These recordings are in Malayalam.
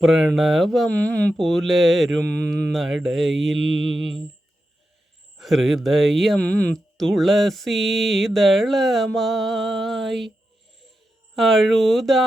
പ്രണവം പുലരും നടയിൽ ഹൃദയം തുളസീദളമായി അഴുതാ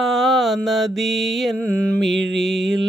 നദിയൻ മിഴിയിൽ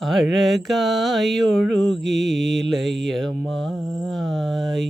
അഴകായൊഴുകീലയമായി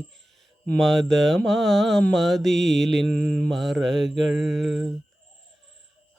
മതമാമതിലിൻ മറകൾ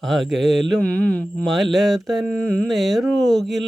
അകലും മല തന്നെറുകിൽ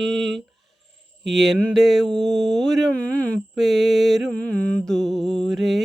എന്റെ ഊരും പേരും ദൂരെ.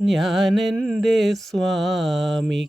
എന്റെ സ്വാമിക്കരികെ.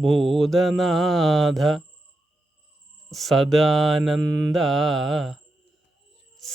ഭൂതനാഥ സദാനന്ദ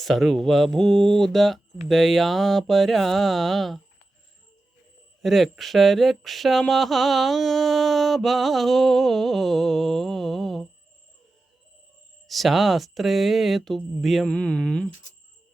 സർവഭൂത ദയാപരാ രക്ഷ രക്ഷ മഹാബാഹോ. ശാസ്ത്രേ തുഭ്യം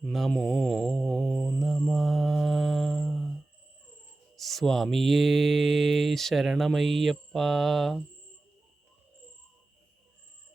നമോ നമ. സ്വാമിയേ ശരണമയ്യപ്പ.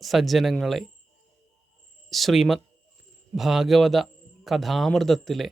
സജ്ജനങ്ങളെ ശ്രീമദ് ഭാഗവത കഥാമൃതത്തിലെ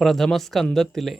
പ്രഥമസ്കന്ധത്തിലെ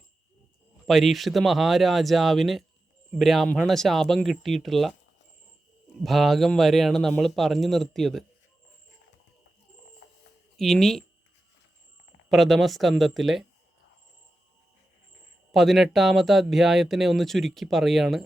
പരീക്ഷിത മഹാരാജാവിന് ബ്രാഹ്മണ ശാപം കിട്ടിയിട്ടുള്ള ഭാഗം വരെയാണ് നമ്മൾ പറഞ്ഞു നിർത്തിയത്. ഇനി പ്രഥമസ്കന്ധത്തിലെ പതിനെട്ടാമത്തെ അധ്യായത്തിനെ ഒന്ന് ചുരുക്കി പറയാണ്.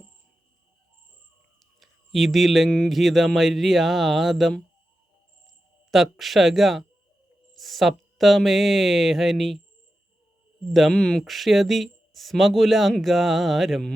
ഇതിലംഘിതമര്യാദം തക്ഷക സപ്തമേഹനി ദംക്ഷ്യതി സ്മകുലാങ്കാരം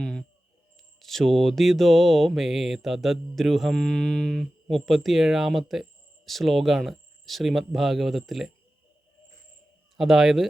ചോദിതോ മേ തദ്ദ്രുഹം. മുപ്പത്തിയേഴാമത്തെ ശ്ലോകാണ് ശ്രീമദ് ഭാഗവതത്തിലെ. അതായത്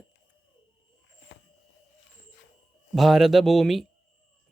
ഭാരതഭൂമി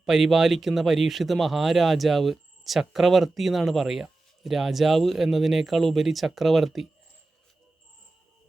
പരിപാലിക്കുന്ന പരീക്ഷിത് മഹാരാജാവ് ചക്രവർത്തി എന്നാണ് പറയുക. രാജാവ് എന്നതിനേക്കാൾ ഉപരി ചക്രവർത്തി.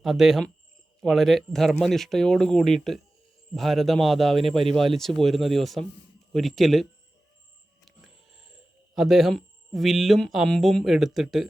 അദ്ദേഹം വളരെ ധർമ്മനിഷ്ഠയോട് കൂടിയിട്ട് ഭാരതമാതാവിനെ പരിപാലിച്ചു പോരുന്ന ദിവസം ഒരിക്കൽ അദ്ദേഹം വില്ലും അമ്പും എടുത്തിട്ട്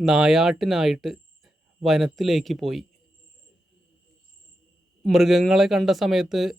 നായാട്ടിനായിട്ട് വനത്തിലേക്ക് പോയി. മൃഗങ്ങളെ കണ്ട സമയത്ത്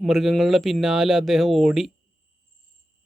മൃഗങ്ങളുടെ പിന്നാലെ അദ്ദേഹം ഓടി.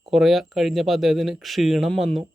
കുറേ കഴിഞ്ഞപ്പോൾ അദ്ദേഹത്തിന് ക്ഷീണം വന്നു.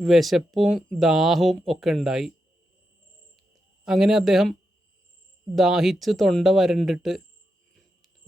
വിശപ്പും ദാഹവും ഒക്കെ ഉണ്ടായി. അങ്ങനെ അദ്ദേഹം ദാഹിച്ച് തൊണ്ട വരണ്ടിട്ട്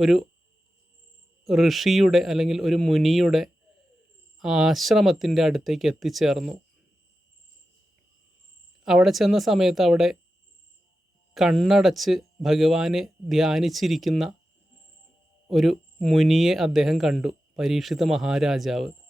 ഒരു ഋഷിയുടെ അല്ലെങ്കിൽ ഒരു മുനിയുടെ ആശ്രമത്തിന്റെ അടുത്തേക്ക് എത്തിച്ചേർന്നു. അവിടെ ചെന്ന സമയത്ത് അവിടെ കണ്ണടച്ച് ഭഗവാനെ ധ്യാനിച്ചിരിക്കുന്ന ഒരു മുനിയെ അദ്ദേഹം കണ്ടു പരീക്ഷിത മഹാരാജാവ്.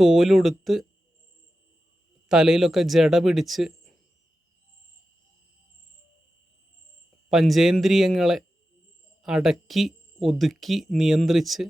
തോലുടുത്ത് തലയിലൊക്കെ ജട പിടിച്ച് പഞ്ചേന്ദ്രിയങ്ങളെ അടക്കി ഒതുക്കി നിയന്ത്രിച്ച്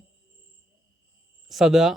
സദാ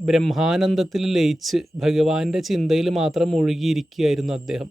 ബ്രഹ്മാനന്ദത്തിൽ ലയിച്ച് ഭഗവാന്റെ ചിന്തയിൽ മാത്രം മുഴുകിയിരിക്കുകയായിരുന്നു അദ്ദേഹം.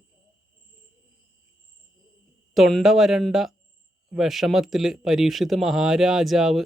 തൊണ്ട വരണ്ട വിഷമത്തിൽ പരീക്ഷിത് മഹാരാജാവ്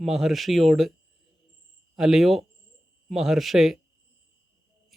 മഹർഷിയോട് അലയോ മഹർഷേ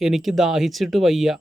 എനിക്ക് ദാഹിച്ചിട്ട് വയ്യ.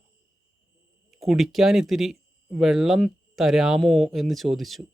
കുടിക്കാൻ ഇത്തിരി വെള്ളം തരാമോ എന്ന് ചോദിച്ചു.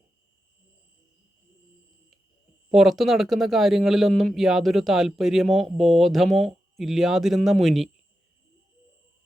പുറത്തു നടക്കുന്ന കാര്യങ്ങളിലൊന്നും യാതൊരു താല്പര്യമോ ബോധമോ ഇല്ലാതിരുന്ന മുനി.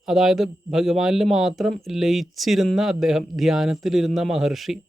അതായത് ഭഗവാനിൽ മാത്രം ലയിച്ചിരുന്ന അദ്ദേഹം ധ്യാനത്തിലിരുന്ന മഹർഷി.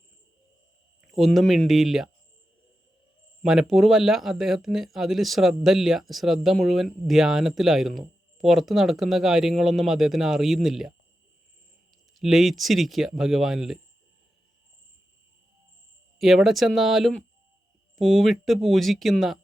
ഒന്നും മിണ്ടിയില്ല. മനഃപൂർവമല്ല അദ്ദേഹത്തിന് അതിൽ ശ്രദ്ധയില്ല. ശ്രദ്ധ മുഴുവൻ ധ്യാനത്തിലായിരുന്നു. പുറത്ത് നടക്കുന്ന കാര്യങ്ങളൊന്നും അദ്ദേഹത്തിന് അറിയുന്നില്ല. ലയിച്ചിരിക്കുക ഭഗവാനിൽ എവിടെ ചെന്നാലും പൂവിട്ട് പൂജിക്കുന്ന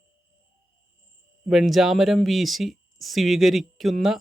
വെഞ്ചാമരം വീശി സ്വീകരിക്കുന്ന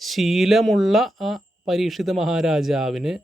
ശീലമുള്ള ആ പരീക്ഷിത മഹാരാജാവിന്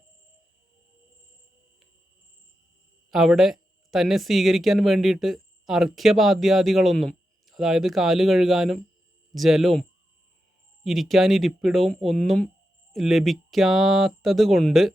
അവിടെ തന്നെ സ്വീകരിക്കാൻ വേണ്ടിയിട്ട് അർഘ്യപാദ്യാദികളൊന്നും അതായത് കാൽ കഴുകാനും ജലവും ഇരിക്കാനിരിപ്പിടവും ഒന്നും ലഭിക്കാത്തത് കൊണ്ട്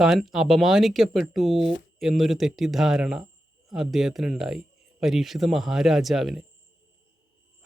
താൻ അപമാനിക്കപ്പെട്ടു എന്നൊരു തെറ്റിദ്ധാരണ അദ്ദേഹത്തിനുണ്ടായി. പരീക്ഷിത മഹാരാജാവിന്.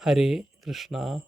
ഹരേ കൃഷ്ണ.